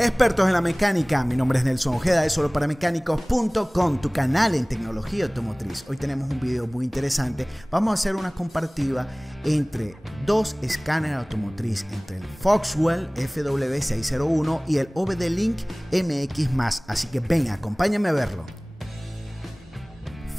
Expertos en la mecánica, mi nombre es Nelson Ojeda de soloparamecánicos.com, tu canal en tecnología automotriz. Hoy tenemos un video muy interesante. Vamos a hacer una comparativa entre dos escáneres automotriz, entre el Foxwell FW601 y el OBD Link MX+. Así que ven, acompáñame a verlo.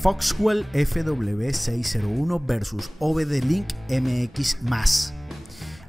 Foxwell FW601 versus OBD Link MX+.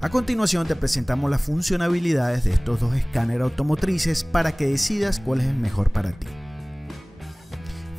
A continuación te presentamos las funcionalidades de estos dos escáneres automotrices para que decidas cuál es el mejor para ti.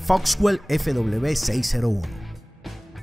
Foxwell FW601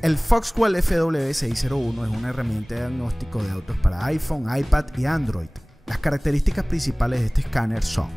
El Foxwell FW601 es una herramienta de diagnóstico de autos para iPhone, iPad y Android. Las características principales de este escáner son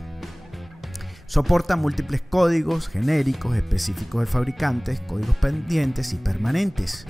Soporta múltiples códigos genéricos específicos del fabricante, códigos pendientes y permanentes.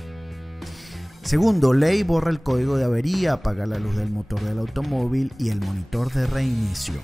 Segundo, lee y borra el código de avería, apaga la luz del motor del automóvil y el monitor de reinicio.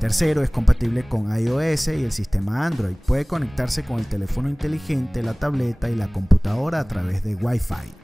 Tercero, es compatible con iOS y el sistema Android. Puede conectarse con el teléfono inteligente, la tableta y la computadora a través de Wi-Fi.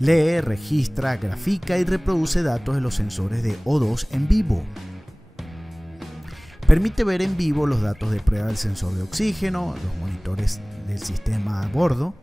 Lee, registra, grafica y reproduce datos de los sensores de O2 en vivo. Permite ver en vivo los datos de prueba del sensor de oxígeno, los monitores del sistema a bordo,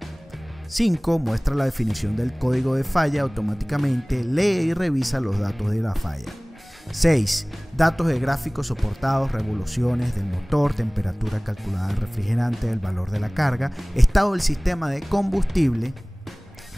5. Muestra la definición del código de falla automáticamente, lee y revisa los datos de la falla. 6. Datos de gráficos soportados, revoluciones del motor, temperatura calculada del refrigerante, el valor de la carga, estado del sistema de combustible,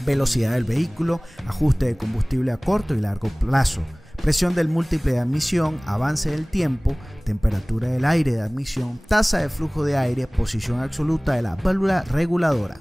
velocidad del vehículo, ajuste de combustible a corto y largo plazo, presión del múltiple de admisión, avance del tiempo, temperatura del aire de admisión, tasa de flujo de aire, posición absoluta de la válvula reguladora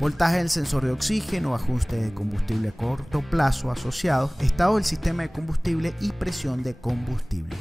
voltaje del sensor de oxígeno, ajuste de combustible a corto plazo asociados, estado del sistema de combustible y presión de combustible.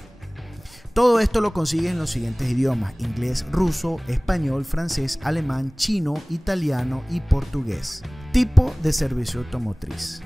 Todo esto lo consigues en los siguientes idiomas, inglés, ruso, español, francés, alemán, chino, italiano y portugués. Tipo de servicio automotriz.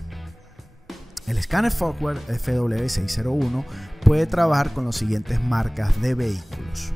El Scanner Software FW601 puede trabajar con las siguientes marcas de vehículos.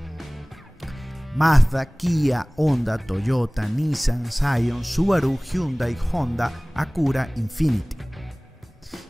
Mazda, Kia, Honda, Toyota, Nissan, Scion, Subaru, Hyundai, Honda, Acura, Infiniti.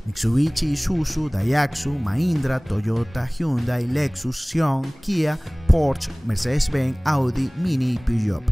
Mitsubishi, Isuzu, Daihatsu, Mahindra, Toyota, Hyundai, Lexus, Xion, Kia, Porsche, Mercedes-Benz, Audi, Mini y Peugeot.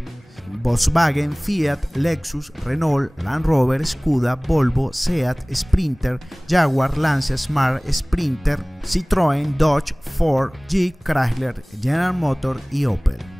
Volkswagen, Fiat, Lexus, Renault, Land Rover, Skoda, Volvo, Seat, Sprinter, Jaguar, Lancia, Smart, Sprinter, Citroën, Dodge, Ford, Jeep, Chrysler, General Motors y Opel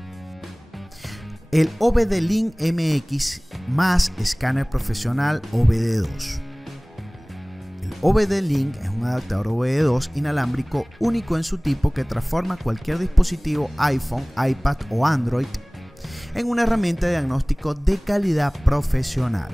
el OBD Link MX más escáner profesional OBD2. El OBD Link es un adaptador OBD2 inalámbrico único en su tipo que transforma cualquier dispositivo iPhone, iPad o Android en una herramienta de diagnóstico de calidad profesional.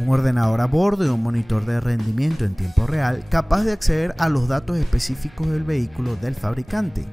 Un ordenador a bordo y un monitor de rendimiento en tiempo real capaz de acceder a los datos específicos del vehículo del fabricante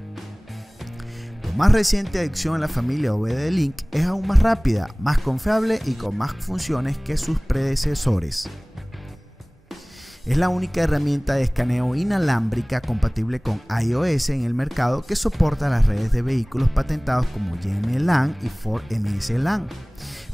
más reciente adicción en la familia OBD Link es aún más rápida, más confiable y con más funciones que sus predecesores. Es la única herramienta de escaneo inalámbrica compatible con iOS en el mercado que soporta las redes de vehículos patentados como GM-LAN y Ford MS-LAN.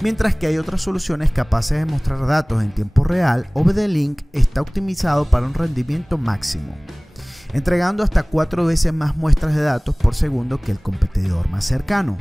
Mientras que hay otras soluciones capaces de mostrar datos en tiempo real, OBD Link está optimizado para un rendimiento máximo entregando hasta cuatro veces más muestras de datos por segundo que el competidor más cercano.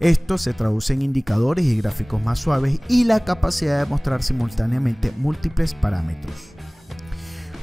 Esto se traduce en indicadores y gráficos más suaves y la capacidad de mostrar simultáneamente múltiples parámetros.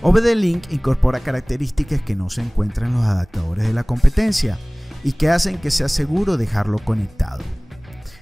OBD Link incorpora características que no se encuentran en los adaptadores de la competencia y que hacen que sea seguro dejarlo conectado.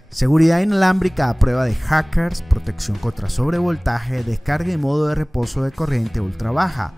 Seguridad inalámbrica a prueba de hackers, protección contra sobrevoltaje, descarga y modo de reposo de corriente ultra baja,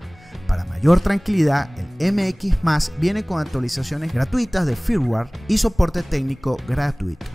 para mayor tranquilidad, el MX viene con actualizaciones gratuitas de firmware y soporte técnico gratuito.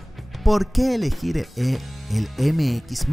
¿Por qué elegir el, MX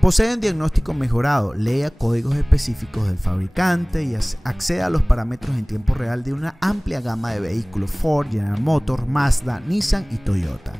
Posee un diagnóstico mejorado, lea códigos específicos del fabricante y accede a los parámetros en tiempo real de una amplia gama de vehículos Ford, General Motors, Mazda, Nissan y Toyota.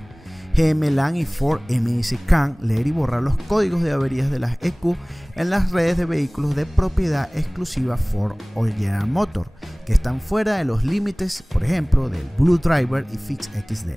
GM-LAN y Ford MS-CAN, leer y borrar los códigos de averías de las EQ en las redes de vehículos de propiedad exclusiva Ford o General Motor, que están fuera de los límites, por ejemplo, del Blue Driver y Fix XD.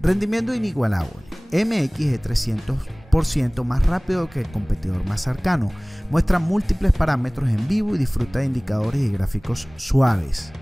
Rendimiento inigualable. MX es 300% más rápido que el competidor más cercano. Muestra múltiples parámetros en vivo y disfruta de indicadores y gráficos suaves.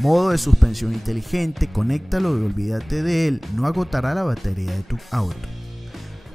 Modo de suspensión inteligente, conéctalo y olvídate de él, no agotará la batería de tu auto.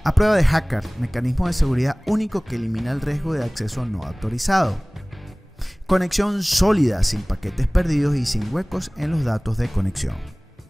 A prueba de hacker, mecanismo de seguridad único que elimina el riesgo de acceso no autorizado. Conexión sólida, sin paquetes perdidos y sin huecos en los datos de conexión.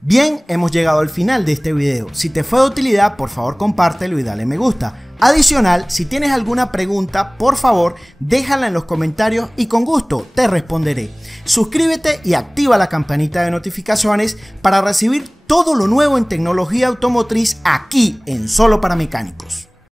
Bien, hemos llegado al final de este video. Si te fue de utilidad, por favor compártelo y dale me gusta. Adicional, si tienes alguna pregunta, por favor déjala en los comentarios y con gusto te responderé. Suscríbete y activa la campanita de notificaciones para recibir todo lo nuevo en tecnología automotriz aquí en Solo para Mecánicos.